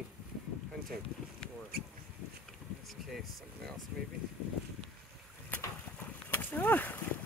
hunting, hunting, or in this case, something else maybe. Ah.